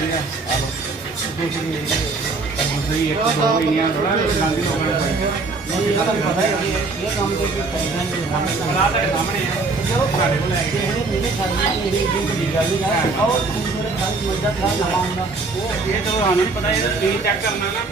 नहीं है आप दूसरी दूसरी एक दो ही है थोड़ा गांधी लोगों ने ये पता है ये काम तो कि सामने सामने है जो सारे को लेके मेरे घर में मेरे दिन की गल है और मेरे घर में मजा था लगाऊंगा वो ये तो हमें पता है ये चेक करना ना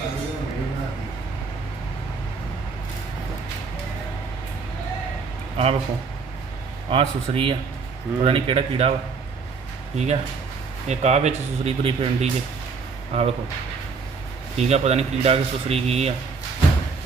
ਆ ਵੇਖੋ ਆ ਸੁਸਰੀ ਆ ਪਤਾ ਨਹੀਂ ਕਿਹੜਾ ਕੀੜਾ ਵਾ ਠੀਕ ਆ ਇੱਕ ਆਹ ਵਿੱਚ ਸੁਸਰੀ ਤੁਰੀ ਪੈਂਦੀ ਜੇ? ਆਹ ਵੇਖੋ। ਠੀਕ ਆ ਪਤਾ ਨਹੀਂ ਕੀੜਾ ਕਿ ਸੁਸਰੀ ਕੀ ਆ।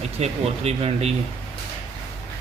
ਇੱਥੇ ਇੱਕ ਹੋਰ ਤੁਰੀ ਪੈਂਦੀ ਹੈ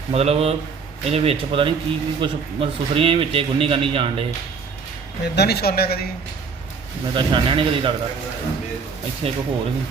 ਮਤਲਬ ਇਹਦੇ ਵਿੱਚ ਪਤਾ ਨਹੀਂ ਕੀ ਕੀ ਕੁਝ ਮਤਲਬ ਸੁਸਰੀਆਂ ਹੀ ਵਿੱਚ ਗੁੰਨੀ ਗਾਨੀ ਜਾਣ ਡੇ ਇਦਾਂ ਨਹੀਂ ਛਾਨਿਆ ਕਦੀ। ਮੈਂ ਤਾਂ ਛਾਣਿਆ ਨਹੀਂ ਕਦੀ ਲੱਗਦਾ। ਇੱਥੇ ਇੱਕ ਹੋਰ ਸੀ।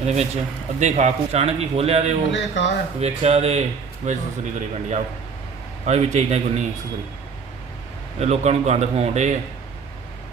ਇਹਦੇ ਵਿੱਚ ਅੱਧੇ ਖਾਕੂ ਅਚਾਨਕ ਹੀ ਖੋਲਿਆ ਤੇ ਉਹ ਉਹਨੇ ਕਹਾ ਵੇਖਿਆ ਤੇ ਵਿੱਚ ਸੁਸਰੀ ਤੁਰੀ ਪੈਂਦੀ ਆਓ ਆਹ ਵਿੱਚ ਇਦਾਂ ਹੀ ਗੁੰਨੀ ਸੁਸਰੀ। ਇਹ ਲੋਕਾਂ ਨੂੰ ਗੰਦ ਖਵਾਉਂਦੇ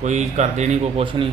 ਕੋਈ ਕਰਦੇ ਨਹੀਂ ਕੋਈ ਕੁਛ ਨਹੀਂ।